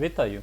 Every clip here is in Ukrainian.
Вітаю!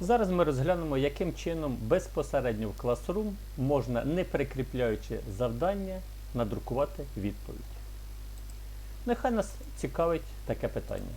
Зараз ми розглянемо, яким чином безпосередньо в Classroom можна, не прикріпляючи завдання, надрукувати відповідь. Нехай нас цікавить таке питання.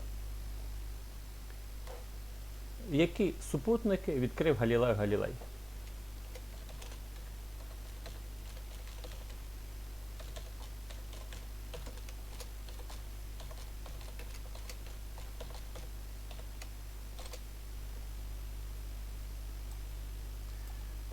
Які супутники відкрив Галілео Галілей?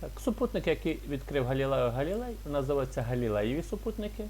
Так, супутники, які відкрив Галілео Галілей, називаються Галілеєві супутники.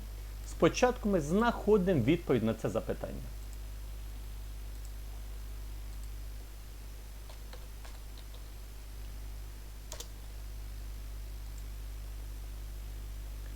Спочатку ми знаходимо відповідь на це запитання.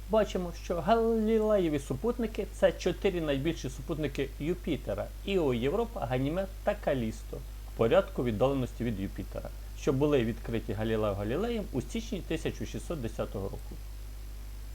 Бачимо, що Галілеєві супутники це чотири найбільші супутники Юпітера Іо Європа, Ганімед та Калісто в порядку віддаленості від Юпітера, що були відкриті Галілео Галілеєм у січні 1610 року.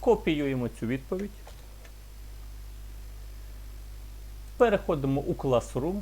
Копіюємо цю відповідь. Переходимо у Classroom,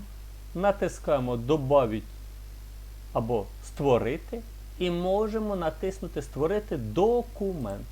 натискаємо Добавить або Створити і можемо натиснути Створити документ.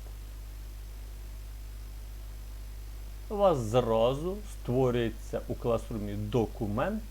У вас зразу створюється у класрумі документ.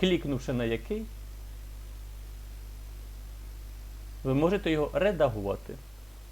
Клікнувши на який, ви можете його редагувати.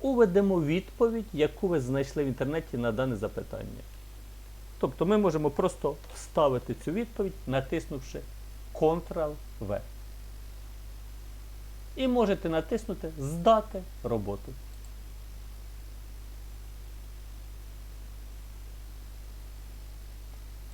Уведемо відповідь, яку ви знайшли в інтернеті на дане запитання. Тобто ми можемо просто вставити цю відповідь, натиснувши Ctrl-V. І можете натиснути Здати роботу.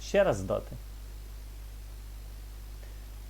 Ще раз здати.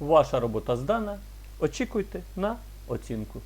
Ваша робота здана. Очікуйте на оцінку.